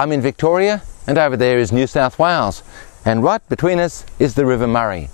I'm in Victoria and over there is New South Wales and right between us is the River Murray.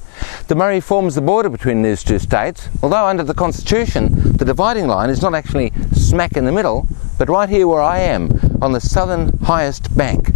The Murray forms the border between these two states, although under the Constitution the dividing line is not actually smack in the middle, but right here where I am, on the southern highest bank.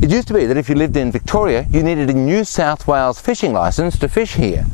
It used to be that if you lived in Victoria, you needed a New South Wales fishing licence to fish here.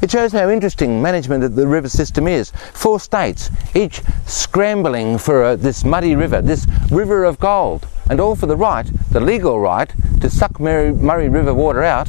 It shows how interesting management of the river system is. Four states, each scrambling for uh, this muddy river, this river of gold, and all for the right, the legal right, to suck Murray, Murray River water out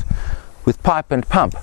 with pipe and pump.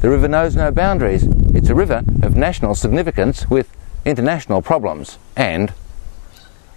The river knows no boundaries. It's a river of national significance with international problems and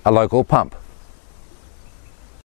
a local pump.